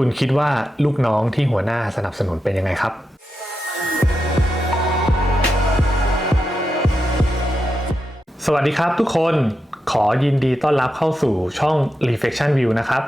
คุณคิดว่าลูกน้องที่หัวหน้าสนับสนุนเป็นยังไงครับ สวัสดีครับทุกคนขอยินดีต้อนรับเข้าสู่ช่อง Reflection View นะครับ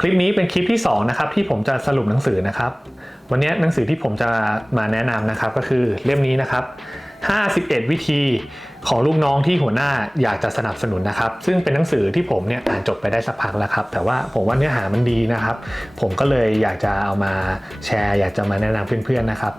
คลิปนี้เป็นคลิปที่ 2 นะครับ ที่ผมจะสรุปหนังสือนะครับ วันนี้หนังสือที่ผมจะมาแนะนำนะครับ ก็คือเล่มนี้นะครับ 51 วิธีของลูกน้องที่หัวหน้าอยากจะสนับสนุนนะครับ ซึ่งเป็นหนังสือที่ผมเนี่ยอ่านจบไปได้สักพักแล้วครับ แต่ว่าผมว่าเนื้อหามันดีนะครับ ผมก็เลยอยากจะเอามาแชร์ อยากจะมาแนะนำเพื่อนๆนะครับ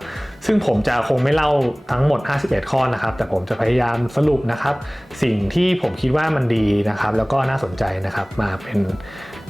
ซึ่งผมจะคงไม่เล่าทั้งหมด 51 ข้อนะครับ แต่ผมจะพยายามสรุปนะครับ สิ่งที่ผมคิดว่ามันดีนะครับ แล้วก็น่าสนใจนะครับมาเป็น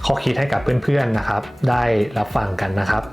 ข้อคิดให้กับเพื่อนๆนะครับได้รับฟังกันนะครับ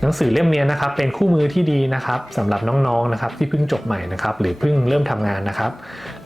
หนังสือเล่มนี้นะครับเป็นคู่มือที่ดีนะครับสำหรับน้องๆนะครับที่เพิ่งจบใหม่นะครับหรือเพิ่งเริ่มทำงานนะครับ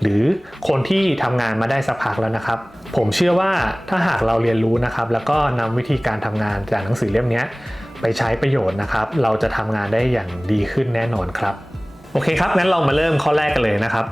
หรือคนที่ทำงานมาได้สักพักแล้วนะครับ ผมเชื่อว่าถ้าหากเราเรียนรู้นะครับ แล้วก็นำวิธีการทำงานจากหนังสือเล่มนี้ไปใช้ประโยชน์นะครับ เราจะทำงานได้อย่างดีขึ้นแน่นอนครับโอเคครับงั้นเรามาเริ่มข้อแรกกันเลยนะครับ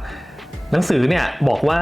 หนังสือเนี่ยบอกว่า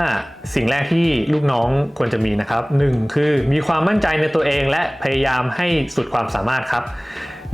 สิ่งแรกที่ลูกน้องควรจะมีนะครับหนึ่งคือมีความมั่นใจในตัวเองและพยายามให้สุดความสามารถครับ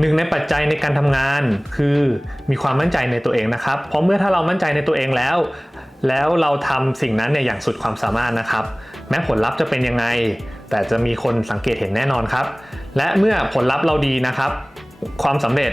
หนึ่งในปัจจัยในการทำงานคือมีความมั่นใจในตัวเองนะครับ เพราะเมื่อถ้าเรามั่นใจในตัวเองแล้ว แล้วเราทำสิ่งนั้นเนี่ยอย่างสุดความสามารถนะครับ แม้ผลลัพธ์จะเป็นยังไง แต่จะมีคนสังเกตเห็นแน่นอนครับ และเมื่อผลลัพธ์เราดีนะครับ ความสำเร็จ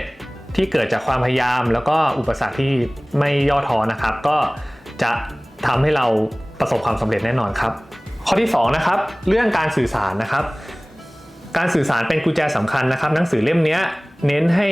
ที่เกิดจากความพยายาม แล้วก็อุปสรรคที่ไม่ย่อท้อนะครับ ก็จะ ทำให้เราประสบความสำเร็จแน่นอนครับ ข้อที่2นะครับเรื่องการสื่อสารนะครับ การสื่อสารเป็นกุญแจสำคัญนะครับ หนังสือเล่มนี้เน้นให้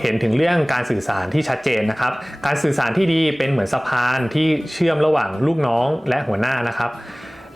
เห็นถึงเรื่องการสื่อสารที่ชัดเจนนะครับ การสื่อสารที่ดีเป็นเหมือนสะพานที่เชื่อมระหว่างลูกน้องและหัวหน้านะครับ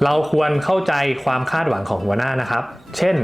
เราควรเข้าใจความคาดหวังของหัวหน้านะครับ เช่น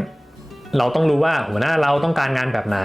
เราต้องรู้ว่าหัวหน้าเราต้องการงานแบบไหน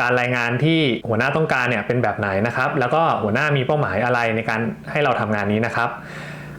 การรายงานที่หัวหน้าต้องการเนี่ยเป็นแบบไหนนะครับ แล้วก็หัวหน้ามีเป้าหมายอะไรในการให้เราทำงานนี้นะครับ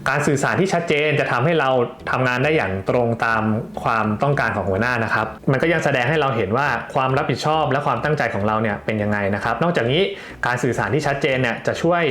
การสื่อสารที่ชัดเจนจะทำให้เราทำงานได้อย่างตรงตามความต้องการของหัวหน้านะครับ มันก็ยังแสดงให้เราเห็นว่าความรับผิดชอบและความตั้งใจของเราเนี่ยเป็นยังไงนะครับ นอกจากนี้การสื่อสารที่ชัดเจนเนี่ยจะช่วย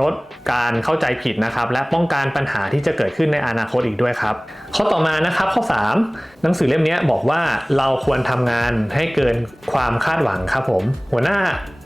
ลดการเข้าใจผิดนะครับ และป้องกันปัญหาที่จะเกิดขึ้นในอนาคตอีกด้วยครับ ข้อต่อมานะครับข้อ 3 หนังสือเล่มนี้บอกว่าเราควรทำงานให้เกินความคาดหวังครับผม หัวหน้า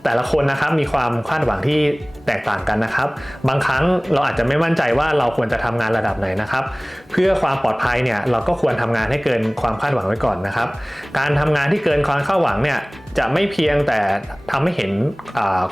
แต่ละคนนะครับมีความคาดหวังที่แตกต่างกันนะครับ บางครั้งเราอาจจะไม่มั่นใจว่าเราควรจะทำงานระดับไหนนะครับ เพื่อความปลอดภัยเนี่ยเราก็ควรทำงานให้เกินความคาดหวังไว้ก่อนนะครับ การทำงานที่เกินความคาดหวังเนี่ยจะไม่เพียงแต่ทำให้เห็น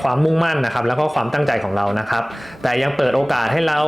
ความมุ่งมั่นนะครับ แล้วก็ความตั้งใจของเรานะครับ แต่ยังเปิดโอกาสให้เรา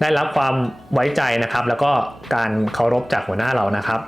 ได้รับความไว้ใจนะครับ แล้วก็การเคารพจากหัวหน้าเรานะครับ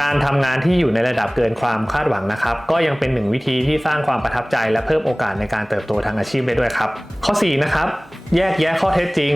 การทำงานที่อยู่ในระดับเกินความคาดหวังนะครับ ก็ยังเป็นหนึ่งวิธีที่สร้างความประทับใจ และเพิ่มโอกาสในการเติบโตทางอาชีพได้ด้วยครับ ข้อ 4 นะครับ แยกแยะข้อเท็จจริง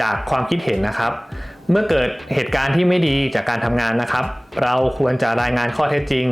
จากความคิดเห็นนะครับ เมื่อเกิดเหตุการณ์ที่ไม่ดีจากการทำงานนะครับ เราควรจะรายงานข้อเท็จจริง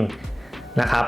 นะครับ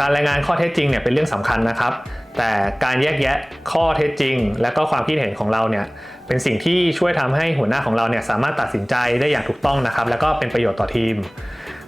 การรายงานข้อเท็จจริงเนี่ยเป็นเรื่องสำคัญนะครับ แต่การแยกแยะข้อเท็จจริง และก็ความคิดเห็นของเราเนี่ยเป็นสิ่งที่ช่วยทำให้หัวหน้าของเราเนี่ยสามารถตัดสินใจได้อย่างถูกต้องนะครับ แล้วก็เป็นประโยชน์ต่อทีม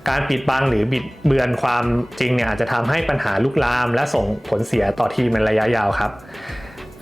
การปิดบังหรือบิดเบือนความจริงเนี่ยอาจจะทำให้ปัญหาลุกลาม และส่งผลเสียต่อทีมในระยะยาวครับ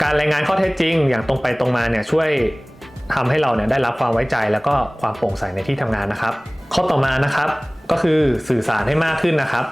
การรายงานข้อเท็จจริง อย่างตรงไปตรงมาเนี่ยช่วยทำให้เราเนี่ยได้รับความไว้ใจ แล้วก็ความโปร่งใสในที่ทำงานนะครับ ข้อต่อมานะครับก็คือสื่อสารให้มากขึ้นนะครับ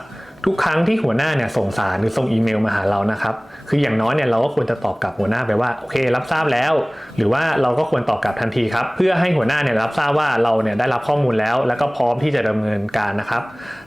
ทุกครั้งที่หัวหน้าเนี่ยส่งสารหรือส่งอีเมลมาหาเรานะครับ คืออย่างน้อยเนี่ยเราก็ควรจะตอบกลับหัวหน้าไปว่าโอเครับทราบแล้ว หรือว่าเราก็ควรตอบกลับทันทีครับ เพื่อให้หัวหน้าเนี่ยรับทราบว่าเราเนี่ยได้รับข้อมูลแล้ว แล้วก็พร้อมที่จะดำเนินการนะครับ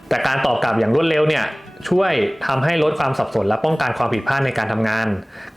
แต่การตอบกลับอย่างรวดเร็วเนี่ยช่วยทำให้ลดความสับสนและป้องกันความผิดพลาดในการทำงาน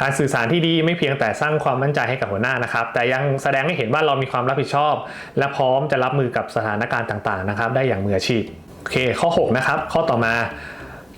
การสื่อสารที่ดีไม่เพียงแต่สร้างความมั่นใจให้กับหัวหน้านะครับ แต่ยังแสดงให้เห็นว่าเรามีความรับผิดชอบ และพร้อมจะรับมือกับสถานการณ์ต่างๆนะครับ ได้อย่างมืออาชีพโอเคข้อ 6 นะครับ ข้อต่อมา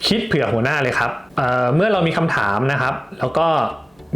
คิดเผื่อหัวหน้าเลยครับเเมื่อเรามีคำถามนะครับ แล้วก็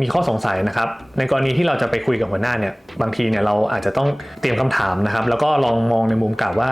มีข้อสงสัยนะครับ ในกรณีที่เราจะไปคุยกับหัวหน้าเนี่ยบางทีเนี่ยเราอาจจะต้องเตรียมคำถามนะครับ แล้วก็ลองมองในมุมกลับว่า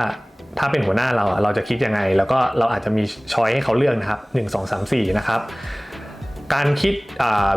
ถ้าเป็นหัวหน้าเราเราจะคิดยังไง แล้วก็เราอาจจะมีช้อยให้เขาเลือกนะครับ 1 2 3 4 นะครับ การคิด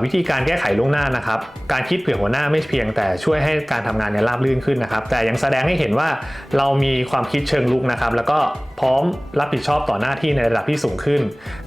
วิธีการแก้ไขล่วงหน้านะครับ การคิดเผื่อหัวหน้าไม่เพียงแต่ช่วยให้การทำงานเนี่ยราบรื่นขึ้นนะครับ แต่ยังแสดงให้เห็นว่าเรามีความคิดเชิงลุกนะครับ แล้วก็พร้อมรับผิดชอบต่อหน้าที่ในระดับที่สูงขึ้น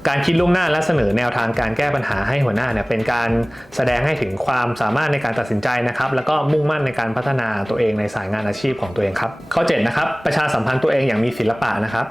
การคิดล่วงหน้าและเสนอแนวทางการแก้ปัญหาให้หัวหน้าเนี่ยเป็นการแสดงให้ถึงความสามารถในการตัดสินใจนะครับ แล้วก็มุ่งมั่นในการพัฒนาตัวเองในสายงานอาชีพของตัวเองครับข้อ7นะครับประชาสัมพันธ์ตัวเองอย่างมีศิลปะนะครับ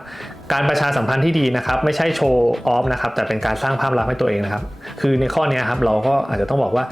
การประชาสัมพันธ์ที่ดีนะครับไม่ใช่โชว์ออฟนะครับแต่เป็นการสร้างภาพลักษณ์ให้ตัวเองนะครับคือในข้อนี้ครับเราก็อาจจะต้องบอกว่า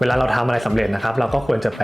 เวลาเราทำอะไรสำเร็จนะครับ เราก็ควรจะไป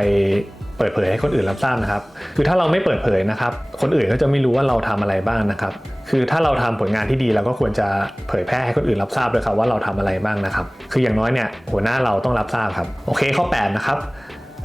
เปิดเผยให้คนอื่นรับทราบนะครับ คือถ้าเราไม่เปิดเผยนะครับ คนอื่นก็จะไม่รู้ว่าเราทำอะไรบ้างนะครับ คือถ้าเราทำผลงานที่ดีเราก็ควรจะเผยแพร่ให้คนอื่นรับทราบเลยครับว่าเราทำอะไรบ้างนะครับ คืออย่างน้อยเนี่ยหัวหน้าเราต้องรับทราบครับ โอเคข้อ 8 นะครับ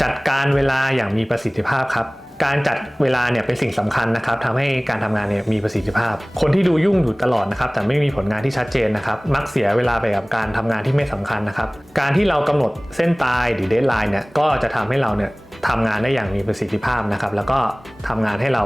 จัดการเวลาอย่างมีประสิทธิภาพครับ การจัดเวลาเนี่ยเป็นสิ่งสำคัญนะครับทำให้การทำงานเนี่ยมีประสิทธิภาพ คนที่ดูยุ่งอยู่ตลอดนะครับแต่ไม่มีผลงานที่ชัดเจนนะครับมักเสียเวลาไปกับการทำงานที่ไม่สำคัญนะครับการที่เรากำหนดเส้นตายหรือเดทไลน์เนี่ยก็จะทำให้เราเนี่ยทำงานได้อย่างมีประสิทธิภาพนะครับแล้วก็ทำงานให้เรา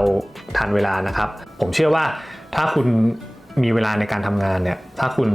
ทันเวลานะครับ ผมเชื่อว่าถ้าคุณมีเวลาในการทำงานเนี่ยถ้าคุณ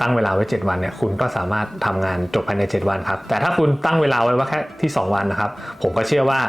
ตั้งเวลาไว้ 7 วันเนี่ยคุณก็สามารถทำงานจบภายใน 7 วันครับแต่ถ้าคุณตั้งเวลาไว้ว่าแค่ที่ 2 วันนะครับ ผมก็เชื่อว่า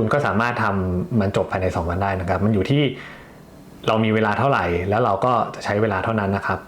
คุณก็สามารถทำมันจบภายใน 2 วันได้นะครับ มันอยู่ที่เรามีเวลาเท่าไหร่ แล้วเราก็จะใช้เวลาเท่านั้นนะครับ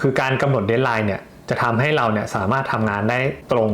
คือการกำหนดเดทไลน์เนี่ยจะทำให้เราเนี่ยสามารถทำงานได้ตรง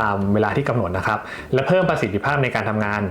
ตามเวลาที่กำหนดนะครับ และเพิ่มประสิทธิภาพในการทำงาน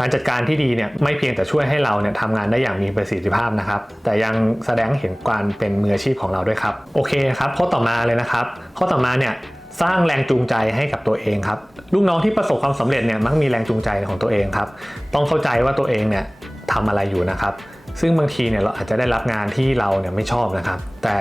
การจัดการที่ดีเนี่ยไม่เพียงแต่ช่วยให้เราเนี่ยทำงานได้อย่างมีประสิทธิภาพนะครับ แต่ยังแสดงเห็นการเป็นมืออาชีพของเราด้วยครับ โอเคครับข้อต่อมาเลยนะครับ ข้อต่อมาเนี่ย สร้างแรงจูงใจให้กับตัวเองครับลูกน้องที่ประสบความสำเร็จเนี่ยมักมีแรงจูงใจของตัวเองครับ ต้องเข้าใจว่าตัวเองเนี่ยทำอะไรอยู่นะครับ ซึ่งบางทีเนี่ยเราอาจจะได้รับงานที่เราเนี่ยไม่ชอบนะครับ แต่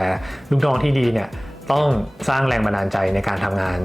ลูกน้องที่ดีเนี่ยต้องสร้างแรงบันดาลใจในการทำงาน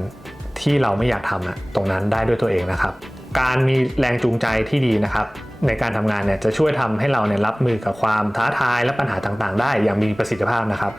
ที่เราไม่อยากทำอะตรงนั้นได้ด้วยตัวเองนะครับ การมีแรงจูงใจที่ดีนะครับ ในการทำงานเนี่ยจะช่วยทำให้เราเนี่ยรับมือกับความท้าทายและปัญหาต่างๆ ได้อย่างมีประสิทธิภาพนะครับ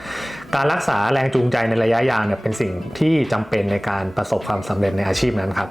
การรักษาแรงจูงใจในระยะยาวเนี่ยเป็นสิ่งที่จำเป็นในการประสบความสำเร็จในอาชีพนั้นครับ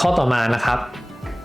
ข้อต่อมานะครับ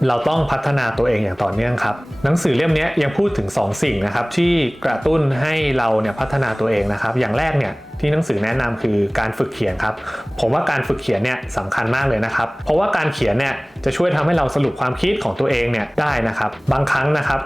เราต้องพัฒนาตัวเองอย่างต่อเนื่องครับ หนังสือเล่มนี้ยังพูดถึง 2 สิ่งนะครับที่กระตุ้นให้เราเนี่ยพัฒนาตัวเองนะครับ อย่างแรกเนี่ย ที่หนังสือแนะนำคือการฝึกเขียนครับ ผมว่าการฝึกเขียนเนี่ยสำคัญมากเลยนะครับ เพราะว่าการเขียนเนี่ยจะช่วยทำให้เราสรุปความคิดของตัวเองเนี่ยได้นะครับ บางครั้งนะครับ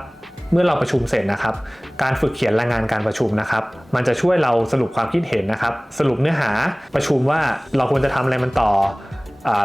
เมื่อเราประชุมเสร็จนะครับ การฝึกเขียนรายงานการประชุมนะครับ มันจะช่วยเราสรุปความคิดเห็นนะครับ สรุปเนื้อหาประชุมว่าเราควรจะทำอะไรมันต่อ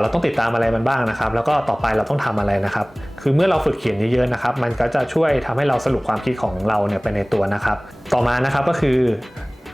เราต้องติดตามอะไรมันบ้างนะครับ แล้วก็ต่อไปเราต้องทำอะไรนะครับ คือเมื่อเราฝึกเขียนเยอะๆนะครับ มันก็จะช่วยทำให้เราสรุปความคิดของเราเนี่ยไปในตัวนะครับ ต่อมานะครับก็คือ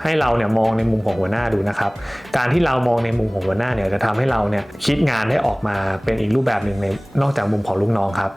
ให้เราเนี่ยมองในมุมของหัวหน้าดูนะครับ การที่เรามองในมุมของหัวหน้าเนี่ยจะทำให้เราเนี่ยคิดงานได้ออกมาเป็นอีกรูปแบบหนึ่งในนอกจากมุมของลูกน้องครับ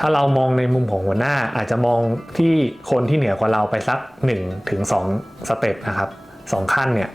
ถ้าเรามองในมุมของหัวหน้าอาจจะมองที่คนที่เหนือกว่าเราไปสัก1ถึง2สเต็ปนะครับสองขั้นเนี่ย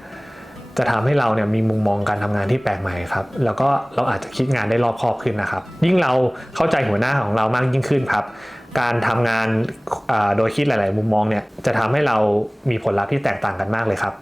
จะทำให้เราเนี่ยมีมุมมองการทำงานที่แปลกใหม่ครับ แล้วก็เราอาจจะคิดงานได้รอบคอบขึ้นนะครับ ยิ่งเราเข้าใจหัวหน้าของเรามากยิ่งขึ้นครับ การทำงานโดยคิดหลาย ๆ มุมมองเนี่ยจะทำให้เรามีผลลัพธ์ที่แตกต่างกันมากเลยครับ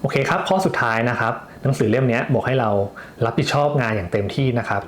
โอเคครับ ข้อสุดท้ายนะครับ หนังสือเล่มนี้บอกให้เรารับผิดชอบงานอย่างเต็มที่นะครับ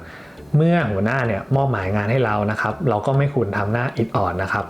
เมื่อหัวหน้าเนี่ยมอบหมายงานให้เรานะครับ เราก็ไม่ควรทำหน้าอิดออดนะครับ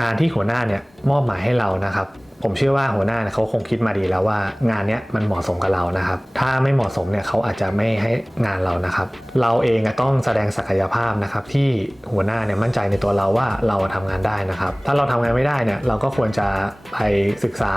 งานที่หัวหน้าเนี่ยมอบหมายให้เรานะครับ ผมเชื่อว่าหัวหน้าเขาคงคิดมาดีแล้วว่างานนี้มันเหมาะสมกับเรานะครับ ถ้าไม่เหมาะสมเนี่ยเขาอาจจะไม่ให้งานเรานะครับ เราเองต้องแสดงศักยภาพนะครับที่หัวหน้าเนี่ยมั่นใจในตัวเราว่าเราทำงานได้นะครับ ถ้าเราทำงานไม่ได้เนี่ยเราก็ควรจะไปศึกษา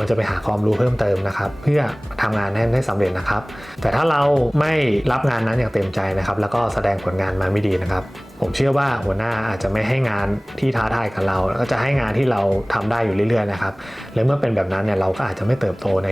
ควรจะไปหาความรู้เพิ่มเติมนะครับ เพื่อทำงานให้ได้สำเร็จนะครับ แต่ถ้าเราไม่รับงานนั้นอย่างเต็มใจนะครับ แล้วก็แสดงผลงานมาไม่ดีนะครับ ผมเชื่อว่าหัวหน้าอาจจะไม่ให้งานที่ท้าทายกับเราแล้วก็จะให้งานที่เราทำได้อยู่เรื่อยๆนะครับและเมื่อเป็นแบบนั้นเนี่ยเราก็อาจจะไม่เติบโตใน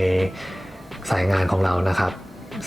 สายงานของเรานะครับ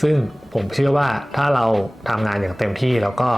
ซึ่งผมเชื่อว่าถ้าเราทำงานอย่างเต็มที่แล้วก็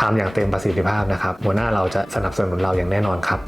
ทำอย่างเต็มประสิทธิภาพนะครับหัวหน้าเราจะสนับสนุนเราอย่างแน่นอนครับ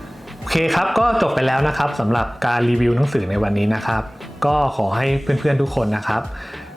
เคครับก็จบไปแล้วนะครับสำหรับการรีวิวหนังสือในวันนี้นะครับ ก็ขอให้เพื่อนๆทุกคนนะครับ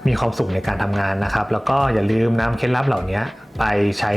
มีความสุขในการทำงานนะครับ แล้วก็อย่าลืมนำเคล็ดลับเหล่านี้ไปใช้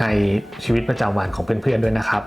ในชีวิตประจำวันของเพื่อนๆด้วยนะครับ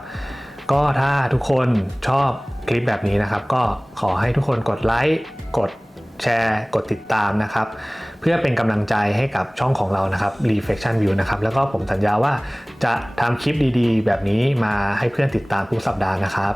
ก็ถ้าทุกคนชอบคลิปแบบนี้นะครับ ก็ขอให้ทุกคนกดไลค์กด แชร์กดติดตามนะครับ เพื่อเป็นกำลังใจให้กับช่องของเรานะครับ Reflection View นะครับ แล้วก็ผมสัญญาว่าจะทำคลิปดีๆ แบบนี้มาให้เพื่อนติดตามทุกสัปดาห์นะครับ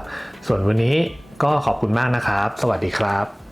ส่วนวันนี้ก็ขอบคุณมากนะครับ สวัสดีครับ